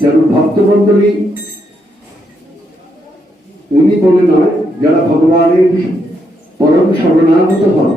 যেন ভক্তমন্ডলী উনি বলে নয়, যারা ভগবানের পরম শরণাগত হন,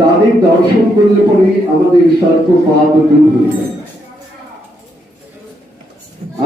তাদের দর্শন করলে পরে আমাদের সর্ব পাপ দূর হয়ে যায়।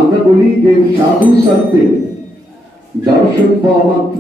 আমরা বলি যে সাধু সত্যের দর্শন পাওয়া মাত্র।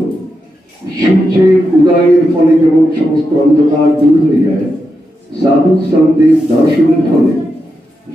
সূর্যের উদয়ের ফলে যেমন সমস্ত অন্ধকার দূর হয়ে যায়, সাধু সন্তের দর্শনের ফলে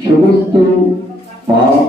সমস্ত পাপ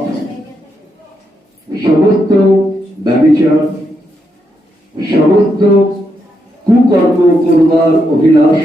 সমস্ত ব্যবচার, সমস্ত কুকর্ম করবার অভিলাষ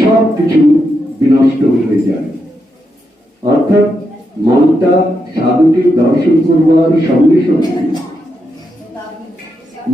সব কিছু বিনষ্ট হয়ে যায়। অর্থাৎ মনটা সাধুকে দর্শন করবার সঙ্গে সঙ্গে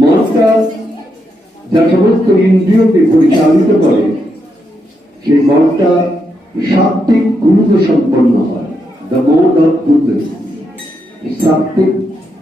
মনটা যা সমস্ত ইন্দ্রিয়কে পরিচালিত করে, সেই মনটা সাত্বিক গুরুত্ব সম্পন্ন হয়। দ্য মোড অফ গুডনেস সাত্বিক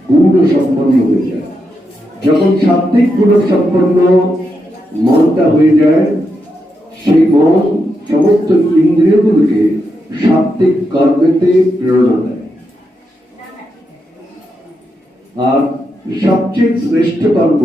গুণ সম্পন্ন হয়ে যায়। যখন সাত্বিক গুণ সম্পন্ন মনটা হয়ে যায়, সেই মন সমস্ত ইন্দ্রিয়গুলোকে সাত্বিক কর্মেতে প্রেরণা দেয়। আর সবচেয়ে শ্রেষ্ঠ কর্ম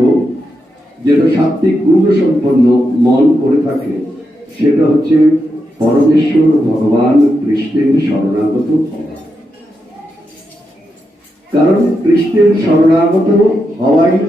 যেটা সাত্বিক গুণ সম্পন্ন মন করে থাকে, সেটা হচ্ছে পরমেশ্বর ভগবান কৃষ্ণের শরণাগত। কারণ কৃষ্ণের শরণাগত হওয়াই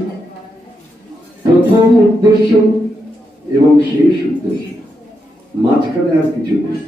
প্রথম উদ্দেশ্য এবং শেষ উদ্দেশ্য। মাঝখানে আর কিছু নেই।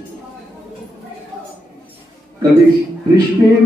কাজে কৃষ্ণের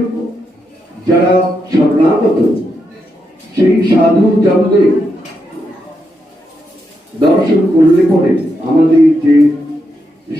যারা শরণাগত, সেই সাধু জন্মে দর্শন করলে পরে আমাদের যে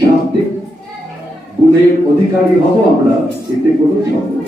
সাত্বিক গুণের অধিকারী হব আমরা, এতে কোনো সন্দেহ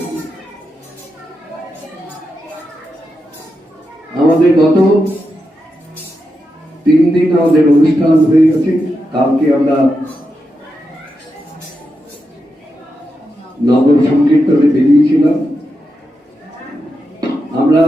আমাদের গত তিন দিন আমাদের অনুষ্ঠান হয়ে গেছে। কালকে আমরা নগর সংকীর্তনে বেরিয়েছিলাম। আমরা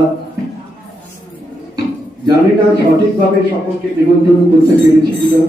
জানি না সঠিকভাবে সকলকে নিমন্ত্রণ করতে পেরেছি কিনা।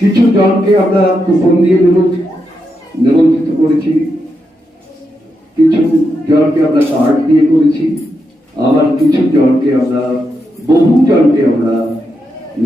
কিছু জনকে আমরা কুপন দিয়ে নিমন্ত্রিত করেছি। কিছু জনকে আমরা কার্ড দিয়ে করেছি। আবার কিছু জনকে আমরা, বহু জনকে আমরা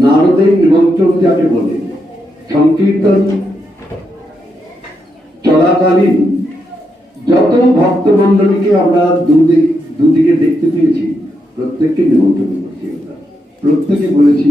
নারদের নিমন্ত্রণ যাকে বলে, সংকীর্তন, চলাকালীন যত ভক্তমন্ডলীকে আমরা দুদিক, দুদিকে দেখতে পেয়েছি, প্রত্যেককে নিমন্ত্রণ করেছি আমরা। প্রত্যেকে বলেছি,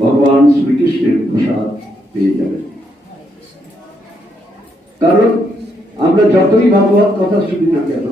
ভগবান শ্রীকৃষ্ণের প্রসাদ। পেয়ে যাবেন। কারণ আমরা যতই ভাগবত কথা শুনি না কেন,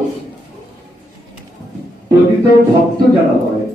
প্রকৃত ভক্ত যারা হয়,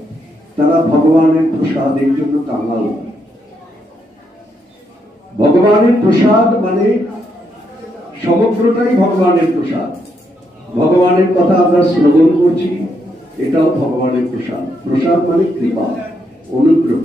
তারা ভগবানের প্রসাদের জন্য হয়। ভগবানের প্রসাদ মানে সমগ্রটাই ভগবানের প্রসাদ। ভগবানের কথা আমরা শ্রবণ করছি, এটাও ভগবানের প্রসাদ। প্রসাদ মানে কৃপা, অনুগ্রহ।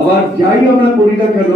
আবার যাই আমরা করি না কেন,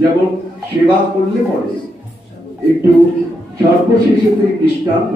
যেমন সেবা করলে পরে, একটু সর্বশেষেতে দৃষ্টান্ত,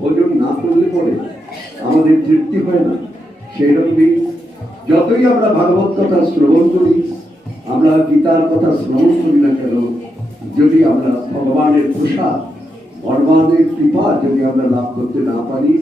ভোজন না করলে পরে আমাদের তৃপ্তি হয় না। সেই রকমই যতই আমরা ভাগবত কথা শ্রবণ করি, আমরা গীতার কথা শ্রবণ করি না কেন, যদি আমরা ভগবানের প্রসাদ, ভগবানের কৃপা যদি আমরা লাভ করতে না পারি,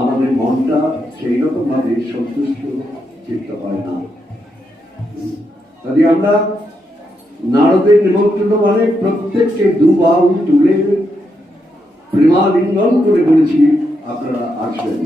আমাদের মনটা সেই রকম ভাবে সন্তুষ্ট চিত্ত হয় না। কাজে আমরা নারদের নিমন্ত্রণ মানে প্রত্যেককে দুবার তুলে প্রেমালিঙ্গন করে বলেছি, আপনারা আসবেন।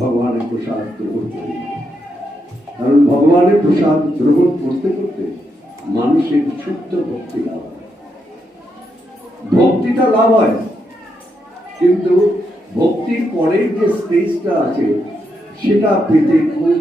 ভগবানের প্রসাদ গ্রহণ করুন কারণ ভগবানের প্রসাদ গ্রহণ করতে করতে মানুষের শুদ্ধ ভক্তি লাভ হয়। ভক্তিটা লাভ হয়, কিন্তু ভক্তির পরের যে স্টেজটা আছে, সেটা পেতে খুব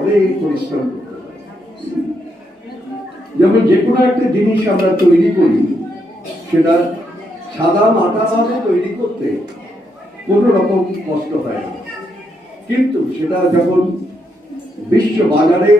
অনেক পরিশ্রম যেমন যে কোনো একটা জিনিস আমরা তৈরি করি, সেটা সাদা মাটা ভাবে তৈরি করতে কোনো রকম কষ্ট হয় না। কিন্তু সেটা যখন বিশ্ব বাজারে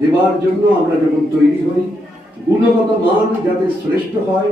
দেবার জন্য আমরা যখন তৈরি হই, গুণগত মান যাতে শ্রেষ্ঠ হয়,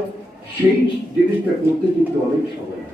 সেই জিনিসটা করতে কিন্তু অনেক সময়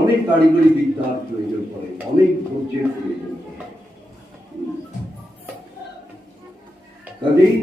অনেক কারিগরি বিদ্যার প্রয়োজন পড়ে, অনেক ধৈর্যের প্রয়োজন পড়ে। কাজেই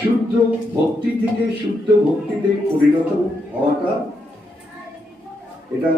শুদ্ধ ভক্তি থেকে শুদ্ধ ভক্তিতে পরিণত হওয়াটা এটা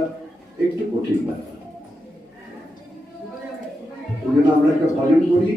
একটু কঠিন ব্যাপার। ওই জন্য আমরা একটা ভজন করি,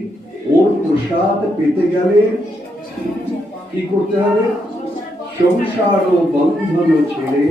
ওর প্রসাদ পেতে গেলে কি করতে হবে? সংসার ও বন্ধন ছেড়ে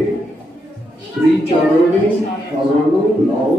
শ্রী চরণে শরণ লও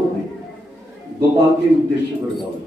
গোপালকে উদ্দেশ্য করে বলা।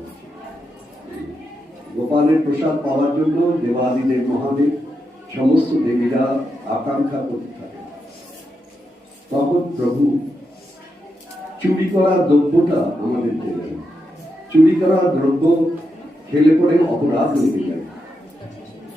গোপালের প্রসাদ পাওয়ার জন্য দেবাদিদেব মহাদেব সমস্ত দেবীরা আকাঙ্ক্ষা করতে থাকে। তখন প্রভু চুরি করা দ্রব্যটা আমাদের দেবেন চুরি করা দ্রব্য খেলে পরে অপরাধ লেগে যায়।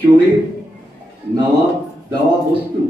চোরে নেওয়া দেওয়া বস্তু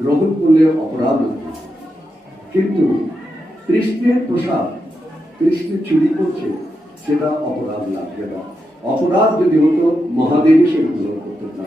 গ্রহণ করলে অপরাধ কিন্তু কৃষ্ণের প্রসাদ, কৃষ্ণ চুরি করছে, সেটা অপরাধ লাগবে না। অপরাধ যদি হতো মহাদেব সে গ্রহণ করতে না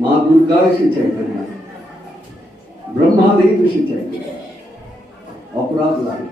মা দুর্গা এসে চাইতেন না। ব্রহ্মাদেব এসে চাইতেন। অপরাধ লাগে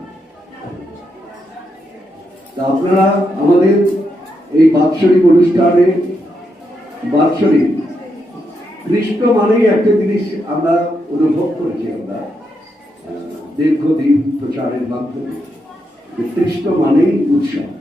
তা আপনারা আমাদের এই বাৎসরিক অনুষ্ঠানে, বাৎসরিক কৃষ্ণ মানেই একটা জিনিস আমরা অনুভব করেছি আমরা দীর্ঘদিন প্রচারের মাধ্যমে। কৃষ্ণ মানেই উৎসব।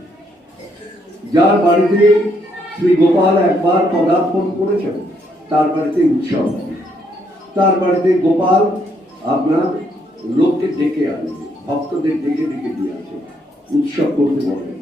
যার বাড়িতে শ্রী গোপাল একবার পদার্পণ করেছেন, তার বাড়িতে উৎসব তার বাড়িতে গোপাল আপনার লোককে ডেকে আনে ভক্তদের ডেকে ডেকে দিয়ে আসে উৎসব করতে বলেন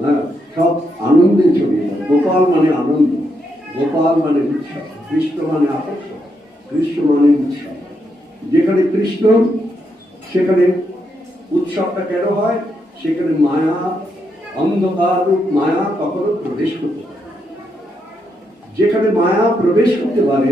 হ্যাঁ সব আনন্দে পড়ে গোপাল মানে আনন্দ, গোপাল মানে উৎসব, কৃষ্ণ মানে আকর্ষণ, কৃষ্ণ মানে উৎসব। যেখানে কৃষ্ণ, সেখানে উৎসবটা কেন হয়? সেখানে মায়া অন্ধকার রূপ মায়া কখনো প্রবেশ করতে পারে। যেখানে মায়া প্রবেশ করতে পারে,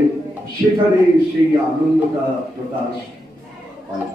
সেখানে সেই আনন্দটা প্রকাশ পায়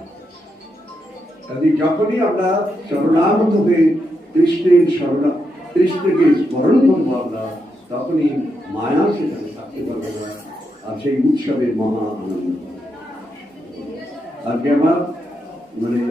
যখনই আমরা শরণাগত হয়ে কৃষ্ণের শরণা, কৃষ্ণকে স্মরণ করব আমরা, তখনই মায়া সেখানে থাকতে পারবে না, আর সেই উৎসবে মহা আনন্দ পাবে। আজকে আমার মানে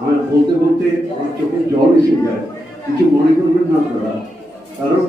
আমার বলতে বলতে আমার চোখে জল এসে যায়। কিছু মনে করবেন না আপনারা। কারণ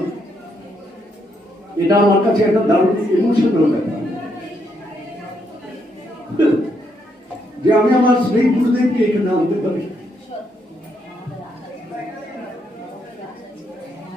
এটা আমার কাছে একটা দারুণ ইমোশনাল ব্যাপার। যে আমি আমার শ্রী গুরুদেবকে এখানে আনতে পারি।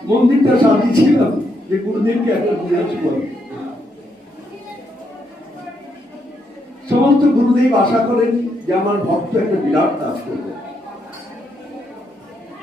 মন্দিরটা সাজিয়েছিলাম যে গুরুদেবকে একটা ঘুরে আসব সমস্ত গুরুদেব আশা করেন যে আমার ভক্ত একটা বিরাট কাজ করবে।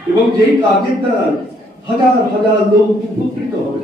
এবং যেই কাজের দ্বারা হাজার হাজার লোক উপকৃত হবে,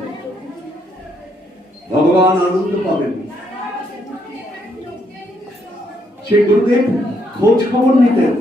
ভগবান আনন্দ পাবেন। সেই গুরুদেব খোঁজ খবর নিতেন,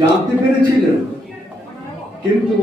জানতে পেরেছিলেন, কিন্তু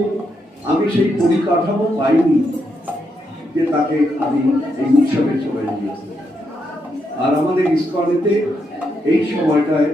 আমি সেই পরিকাঠামো পাইনি যে তাকে আমি এই উৎসবে চলে নিয়ে আর আমাদের ইস্কনেতে এই সময়টায়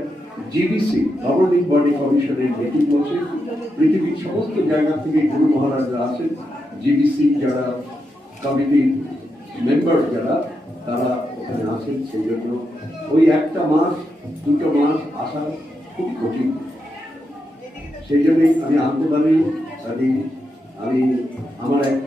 জিবিসি গভর্নিং বডি কমিশনের মিটিং বসে। পৃথিবীর সমস্ত জায়গা থেকে গুরু মহারাজরা আসেন। জিবিসি যারা কমিটির মেম্বার যারা, তারা ওখানে আসেন সেই জন্য। ওই একটা মাস, দুটো মাস আসা খুব কঠিন। সেই জন্যই আমি আনতে পারি আমি আমি আমার এক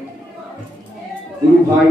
গুরু ভাই,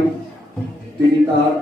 তিনি তার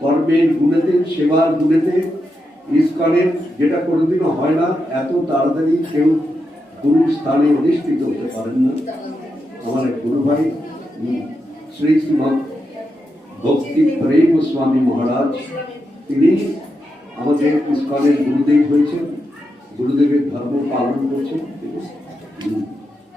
কর্মের গুণেতে, সেবার গুণেতে, ইস্কনের, যেটা কোনোদিনও হয় না, এত তাড়াতাড়ি কেউ গুরুর স্থানে অধিষ্ঠিত হতে পারেন না। আমার এক গুরু ভাই শ্রী শ্রীমৎ ভক্তি প্রেম স্বামী মহারাজ, তিনি আমাদের ইস্কনের গুরুদেব হয়েছেন, গুরুদেবের ধর্ম পালন করছেন।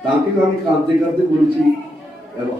তাকেও আমি কাঁদতে কাঁদতে বলেছি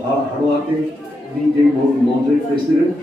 হাড়োয়াতে উনি যে মন্ত্রের প্রেসিডেন্ট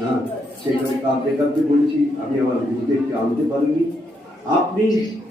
হ্যাঁ সেখানে কাঁদতে কাঁদতে বলেছি, আমি আমার গুরুদেবকে আনতে পারিনি। আপনি আপ-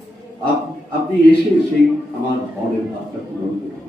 আপনি এসে সেই আমার হলের ভাবটা পূরণ করে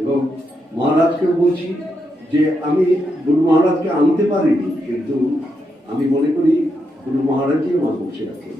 এবং মহারাজকেও বলছি যে আমি গুরু মহারাজকে আনতে পারিনি, কিন্তু আমি মনে করি গুরু মহারাজই আমার বসে আছেন।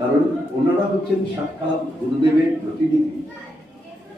কারণ ওনারা হচ্ছেন সাক্ষাৎ গুরুদেবের প্রতিনিধি,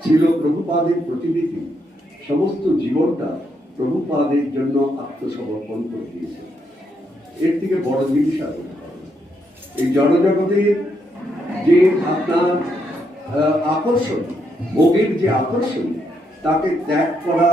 ছিল প্রভুপাদের প্রতিনিধি, সমস্ত জীবনটা প্রভুপাদের জন্য আত্মসমর্পণ করে দিয়েছে এর থেকে বড় জিনিস আর। এই জনজগতে যে আপনার আকর্ষণ, ভোগের যে আকর্ষণ, তাকে ত্যাগ করা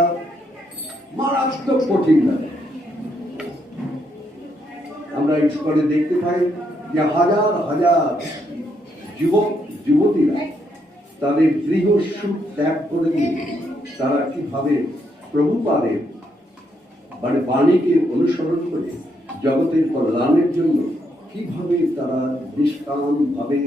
মারাত্মক কঠিন লাগে আমরা স্কুলে দেখতে পাই যে হাজার হাজার যুবক, যুবতীরা তাদের গৃহ সুখ ত্যাগ করে দিয়ে তারা কীভাবে প্রভুপাদের মানে বাণীকে অনুসরণ করে জগতের কল্যাণের জন্য কীভাবে তারা নিষ্কাম ভাবে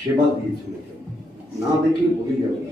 সেবা দিয়ে চলেছেন? না দেখলে বোঝা যাবে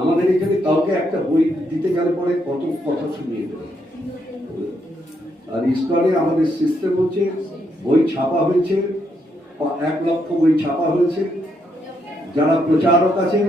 আমাদের এখানে কাউকে একটা বই দিতে গেলে পরে কত কথা শুনিয়ে দেবে। আর ইস্কনে আমাদের সিস্টেম হচ্ছে, বই ছাপা হয়েছে এক লক্ষ বই ছাপা হয়েছে। যারা প্রচারক আছে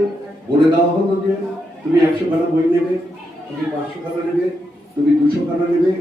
বলে দেওয়া হলো যে, তুমি একশো খানা বই নেবে, তুমি পাঁচশো খানা নেবে, তুমি দুশো খানা নেবে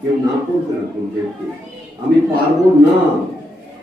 কেউ না করবে না গুরুদেবকে আমি পারব না।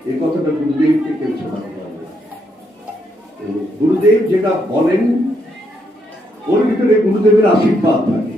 এ কথাটা গুরুদেবকে কেউ শোনাতে পারবে। গুরুদেব যেটা বলেন, ওর ভিতরে গুরুদেবের আশীর্বাদ থাকে।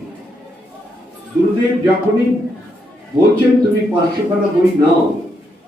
গুরুদেব যখনই বলছেন, তুমি পাঁচশো খানা বই নাও,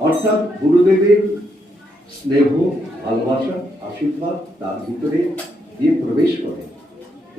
অর্থাৎ গুরুদেবের স্নেহ, ভালোবাসা, আশীর্বাদ তার ভিতরে দিয়ে প্রবেশ করে।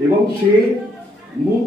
এবং সে মুখ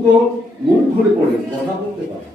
মুখ ধরে পড়ে, কথা বলতে পারে।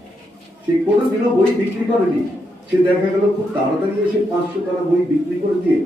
সে কোনোদিনও বই বিক্রি করেনি। সে দেখা গেল খুব তাড়াতাড়ি এসে পাঁচশো টাকা বই বিক্রি করে দিয়ে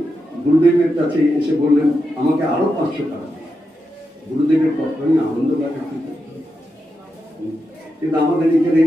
গুরুদেবের কাছে এসে বললেন, আমাকে আরও পাঁচশো টাকা। গুরুদেবের কখনই আনন্দ লাগে কিন্তু। আমাদের এখানে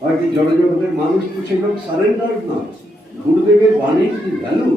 হয়তো জনজগতের মানুষ তো সেরকম সারেন্ডার না গুরুদেবের বাণীর কি ভ্যালু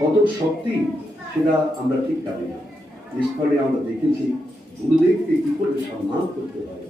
কত শক্তি সেটা আমরা ঠিক জানি না। ইস্কনে আমরা দেখেছি, গুরুদেবকে কি করে সম্মান করতে হয়?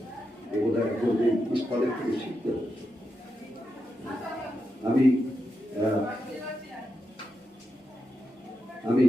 এগুলো গুরুদেব ইস্কনের থেকে শিখতে হচ্ছে আমি আমি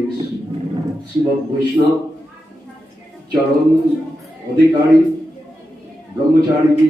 শিব বৈষ্ণব চরণ অধিকারী ব্রহ্মচারী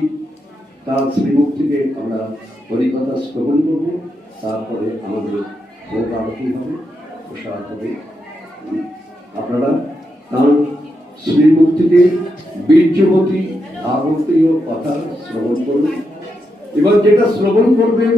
তার শ্রীমুখ থেকে আমরা হরিকথা শ্রবণ করব। তারপরে আমাদের ভোগ আরতি হবে, প্রসাদ হবে। আপনারা তার শ্রীমুখ থেকে বীর্যবতী ভাগবতীয় কথা শ্রবণ করুন। এবং যেটা শ্রবণ করবেন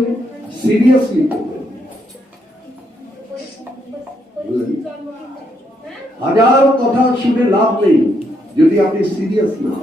সিরিয়াসলি হাজারো কথা শুনে লাভ নেই, যদি আপনি সিরিয়াস না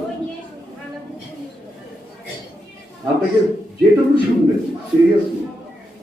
আপনাকে যেটুকু শুনবেন সিরিয়াসলি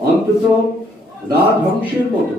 অন্তত রাজহংসের মতো,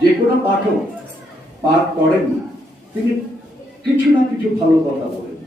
যে কোনো পাঠক পাঠ করেন তিনি কিছু না কিছু ভালো কথা বলেন।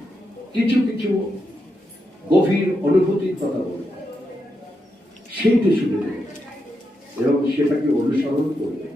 কিছু কিছু গভীর অনুভূতির কথা বলেন সেইটা শুনে নেবেন এবং সেটাকে অনুসরণ করবেন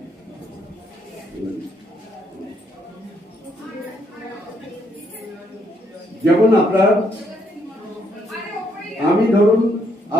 যেমন আপনার, আমি ধরুন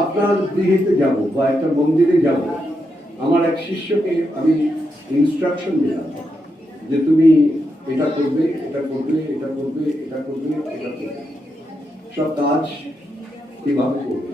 আপনার দিঘিতে যাব বা একটা মন্দিরে যাব। আমার এক শিষ্যকে আমি ইনস্ট্রাকশন দিলাম যে তুমি এটা করবে এটা করবে এটা করবে এটা করবে এটা করবে। সব কাজ কীভাবে করবে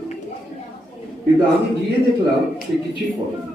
কিন্তু আমি গিয়ে দেখলাম সে কিছুই করেনি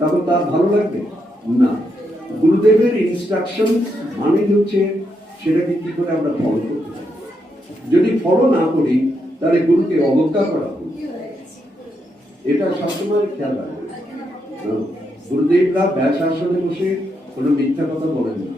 তখন তার ভালো লাগবে? না। গুরুদেবের ইনস্ট্রাকশন মানে হচ্ছে সেটাকে কি করে আমরা ফলো করতে পারি? যদি ফলো না করি তাহলে গুরুকে অবজ্ঞা করা হবে। এটা সবসময় খেয়াল রাখবে। হ্যাঁ, গুরুদেবরা ব্যাস আসনে বসে কোনো মিথ্যা কথা বলেন না।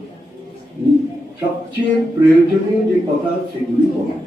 সবচেয়ে প্রয়োজনীয় যে কথা সেগুলি বলেন।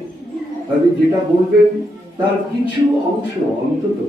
তাহলে যেটা বলবেন, তার কিছু অংশ অন্তত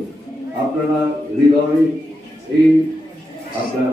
আপনারা হৃদয়ে এই আপনার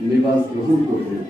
নিবাস গ্রহণ করবেন।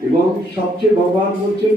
এবং সবচেয়ে ভগবান বলছেন,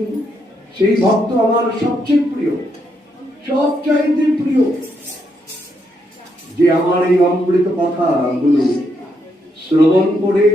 সেই ভক্ত আমার সবচেয়ে প্রিয়, সবচাইতে প্রিয়। যে আমার এই অমৃত কথাগুলো শ্রবণ করে,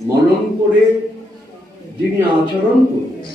মনন করে, যিনি আচরণ করবেন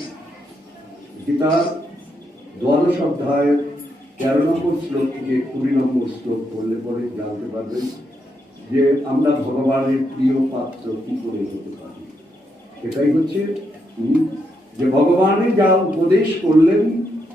গীতার দ্বাদশ অধ্যায় তেরো নম্বর শ্লোক থেকে কুড়ি নম্বর শ্লোক পড়লে পরে জানতে পারবেন যে আমরা ভগবানের প্রিয় পাত্র কি করে হতে পারি। এটাই হচ্ছে যে ভগবানের যা উপদেশ করলেন,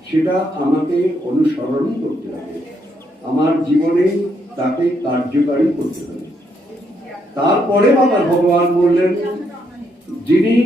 সেটা আমাকে অনুসরণ করতে হবে। আমার জীবনে তাকে কার্যকারী করতে হবে। তারপরে বাবা ভগবান বললেন, যিনি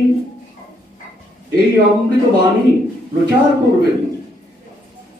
এই অমৃত বাণী প্রচার করবেন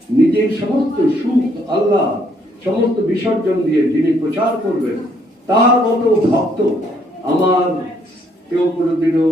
নিজের সমস্ত সুখ, আল্লাহ সমস্ত বিসর্জন দিয়ে যিনি প্রচার করবেন তার মতো ভক্ত আমার কেউ কোনোদিনও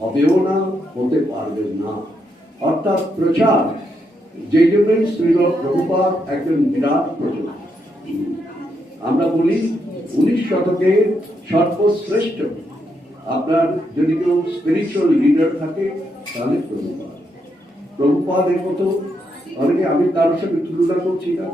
হবেও না, হতে পারবেন না। অর্থাৎ প্রচার যে জন্যই শ্রীল প্রভুপাদ একজন বিরাট প্রচার আমরা বলি, উনিশ শতকে সর্বশ্রেষ্ঠ। আপনার যদি কেউ স্পিরিচুয়াল লিডার থাকে, তাহলে প্রভুপাদ। প্রভুপাদের মতো অনেকে আমি তার সঙ্গে তুলনা করছি না।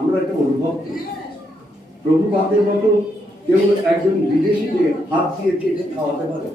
আমরা এটা অনুভব করি। প্রভুপাদের মতো কেউ একজন বিদেশিকে হাত দিয়ে চেটে খাওয়াতে পারে।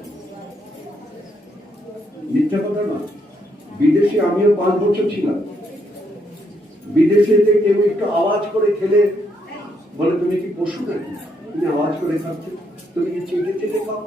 মিথ্যা কথা না। বিদেশে আমিও পাঁচ বছর ছিলাম। বিদেশেতে কেউ একটু আওয়াজ করে খেলে বলে, তুমি কি পশু নাকি? তুমি আওয়াজ করে খাচ্ছ? তুমি কি চেটে চেটে খাও?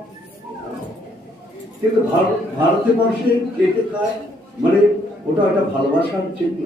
কিন্তু ভারত ভারতের বর্ষে চেটে খায় মানে ওটা একটা ভালোবাসার চিহ্ন।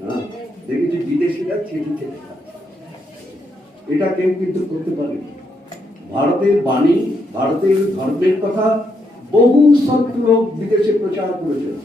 হ্যাঁ দেখেছি বিদেশিরা চেটে এটা কেউ কিন্তু করতে পারে ভারতের বাণী, ভারতের ধর্মের কথা বহু লোক বিদেশে প্রচার করেছেন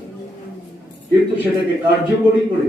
কিন্তু সেটাকে কার্যকরী করে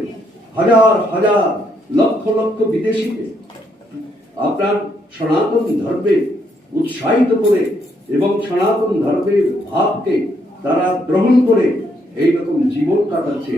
হাজার হাজার, লক্ষ লক্ষ বিদেশিকে আপনার সনাতন ধর্মে উৎসাহিত করে এবং সনাতন ধর্মের ভাবকে তারা গ্রহণ করে এইরকম জীবন কাটাচ্ছে,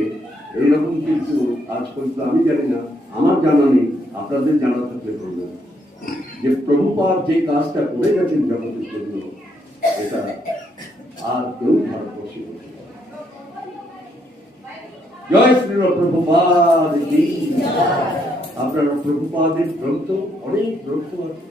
এইরকম কিন্তু আজ পর্যন্ত আমি জানি না। আমার জানা নেই, আপনাদের জানা থাকলে প্রয়োজন যে প্রভুপাদ যে কাজটা করে গেছেন জগতের জন্য, এটা আর কেউ ভারতবর্ষে করতে জয় শ্রী প্রভুপাদ আপনার প্রভুপাদের গ্রন্থ, অনেক গ্রন্থ আছে।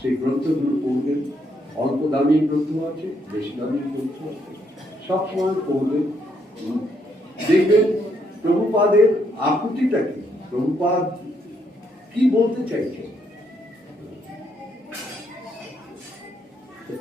সেই গ্রন্থগুলো পড়বেন। অল্প দামি গ্রন্থ আছে, বেশি দামি গ্রন্থ আছে। সবসময় পড়বেন। দেখবেন প্রভুপাদের আকুতিটা কি? প্রভুপাদ কি বলতে চাইছে?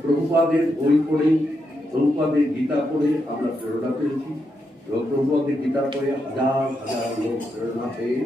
প্রভুপাদের বই পড়ে, প্রভুপাদের গীতা পড়ে আমরা প্রেরণা পেয়েছি। এবং প্রভুপাদের গীতা পড়ে হাজার হাজার লোক প্রেরণা পেয়ে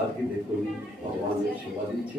আজকে দেখুন ভগবানের সেবা দিচ্ছে।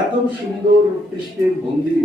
এত সুন্দর কৃষ্ণের মন্দির,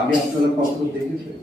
আগে আপনারা কখনো দেখেছেন?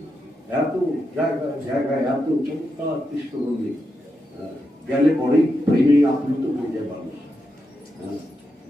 এত জায়গায় জায়গায় এত চমৎকার কৃষ্ণ মন্দির গেলে পরেই প্রেমে আপ্লুত হয়ে যায় মানুষ।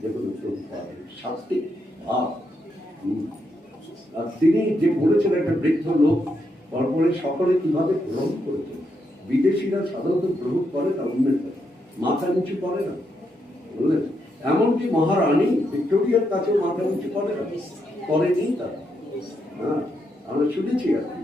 দেখুন শাস্তি ভাব। আর তিনি যে বলেছেন, একটা বৃদ্ধ লোক তারপরে সকলে কীভাবে গ্রহণ করেছেন বিদেশিরা সাধারণত গ্রহণ করে না, অন্যের। মাথা নিচু করে না। বুঝলেন? এমনকি মহারানী ভিক্টোরিয়ার কাছে মাথা নিচু করে না। করেনি তারা। হ্যাঁ আমরা শুনেছি আর কি।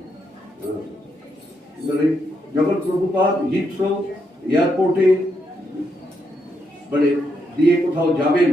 যখন প্রভুপাদ হিথ্রো এয়ারপোর্টে মানে দিয়ে কোথাও যাবেন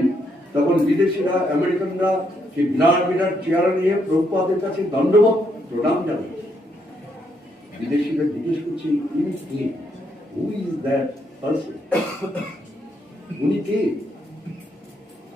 তখন বিদেশিরা আমেরিকানরা সেই বিরাট বিরাট চেয়ার নিয়ে প্রভুপাদের কাছে দণ্ডবত প্রণাম জানায় বিদেশিরা জিজ্ঞেস করছে ইনি কে হু ইজ দ্যাট পার্সন উনি কে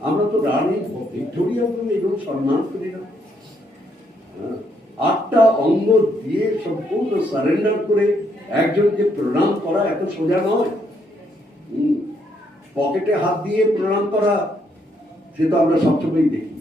আমরা তো রানী ভিক্টোরিয়া এরকম সম্মান করি না হ্যাঁ, আটটা অঙ্গ দিয়ে সম্পূর্ণ সারেন্ডার করে একজনকে প্রণাম করা এত সোজা নয় পকেটে হাত দিয়ে প্রণাম করা, সে তো আমরা সবসময় দেখি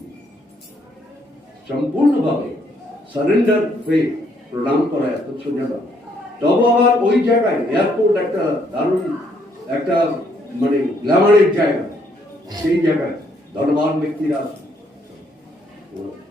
সম্পূর্ণভাবে সারেন্ডার হয়ে প্রণাম করা এত সোজা নয় তবে আবার ওই জায়গায় এয়ারপোর্ট একটা দারুণ একটা মানে গ্ল্যামারের জায়গা, সেই জায়গায় ধনবান ব্যক্তিরা।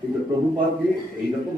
কিন্তু এইরকম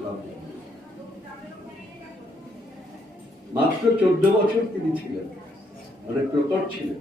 ভাবে মাত্র চোদ্দ বছর তিনি ছিলেন অনেক প্রকট ছিলেন।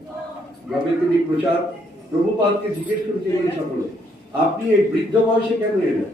যবে তিনি প্রচার জিজ্ঞেস আপনি এই বৃদ্ধ বয়সে কেন এলেন?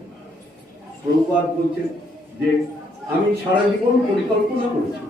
প্রভুপাদ বলছেন যে, আমি সারা জীবন পরিকল্পনা করেছি।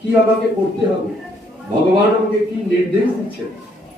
কি আমাকে করতে হবে? ভগবান আমাকে কি নির্দেশ দিচ্ছেন?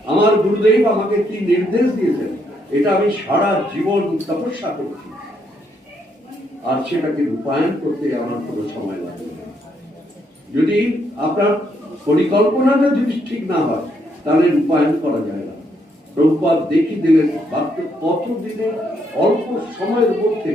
আমার গুরুদেব আমাকে কি নির্দেশ দিয়েছেন? এটা আমি সারা জীবন তপস্যা করেছি। আর সেটাকে রূপায়ণ করতে আমার কোনো সময় লাগে যদি আপনার পরিকল্পনাটা যদি ঠিক না হয়, তাহলে রূপায়ণ করা যায় না। প্রভুপাদ দেখিয়ে দিলেন, মাত্র কত দিনে অল্প সময়ের মধ্যে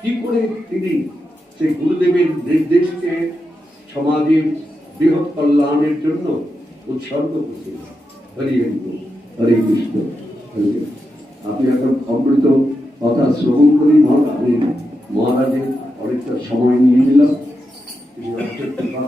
কি করে তিনি সেই গুরুদেবের নির্দেশকে সমাজের বৃহৎ কল্যাণের জন্য উৎসর্গ হরি হরি হরে কৃষ্ণ হরে কৃষ্ণ। আপনি এখন অমৃত কথা শ্রবণ করি মহারাজ আমি মহারাজের অনেকটা সময় নিয়ে নিলাম। তিনি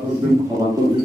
করবেন ক্ষমা করবেন।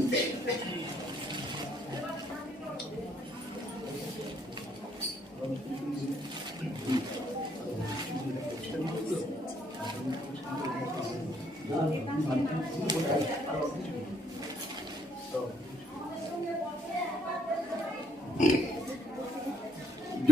না,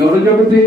জনজগতে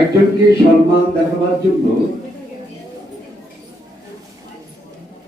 একজনকে সম্মান দেখাবার জন্য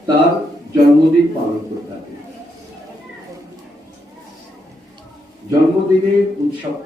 তার জন্মদিন পালন করে থাকে। জন্মদিনে উৎসব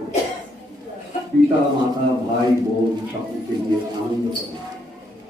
পিতা, মাতা, ভাই, বোন সকলকে নিয়ে আনন্দ করে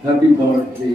হ্যাপি বার্থডে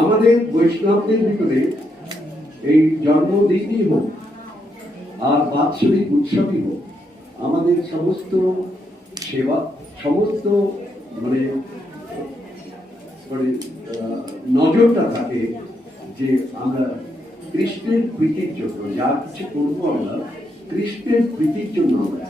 আমাদের বৈষ্ণবদের ভিতরে এই জন্মদিনই হোক আর বাৎসরিক উৎসবই হোক, আমাদের সমস্ত সেবা, সমস্ত মানে নজরটা থাকে যে আমরা কৃষ্ণের প্রীতির জন্য, যা কিছু করব আমরা, কৃষ্ণের প্রীতির জন্য আমরা।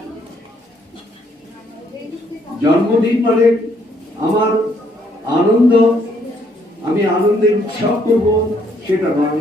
জন্মদিন মানে আমার আনন্দ, আমি আনন্দের উৎসব করব, সেটা নয়।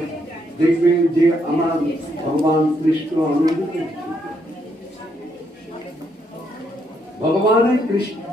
দেখবেন যে আমার ভগবান কৃষ্ণ আনন্দ করছে। ভগবানের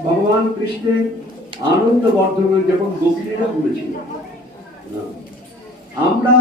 ভগবান কৃষ্ণের আনন্দ বর্ধমান যখন গোপীরা বলেছিল আমরা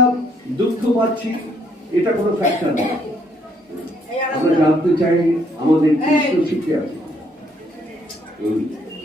দুঃখ পাচ্ছি, এটা কোনো ফ্যাক্টর নয় আমরা জানতে চাই আমাদের কৃষ্ণ সুখে আছে।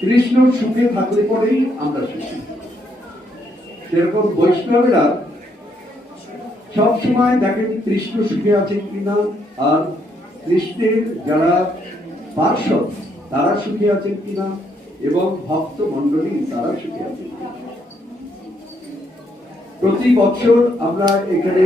কৃষ্ণ সুখে থাকলে পরেই আমরা সুখী। সেরকম বৈষ্ণবেরা সব সময় দেখেন কৃষ্ণ সুখে আছেন কিনা, আর কৃষ্ণের যারা পার্শ্বদ, তারা সুখে আছেন কিনা, এবং ভক্ত মন্ডলী তারা সুখে আছেন প্রতি বছর আমরা এখানে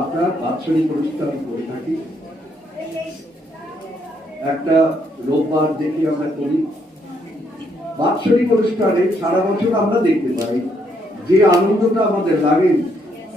আপনার বাৎসরিক অনুষ্ঠান করে থাকি। একটা রোববার দেখি আমরা করি। বাৎসরিক অনুষ্ঠানে সারা বছর আমরা দেখতে পাই যে আনন্দটা আমাদের লাগে।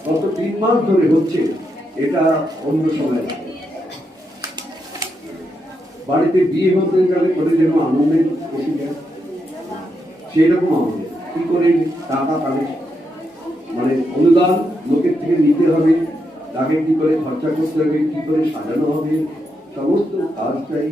গত তিন মাস ধরে হচ্ছে, এটা অন্য সময়। বাড়িতে বিয়ে হতে গেলে করে যেন আনন্দের যায় সেরকম আমাদের কি করে টাকা কালেক্ট মানে অনুদান লোকের থেকে নিতে হবে, তাকে কি করে খরচা করতে হবে, কি করে সাজানো হবে, সমস্ত কাজটাই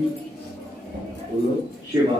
হলো সেবা।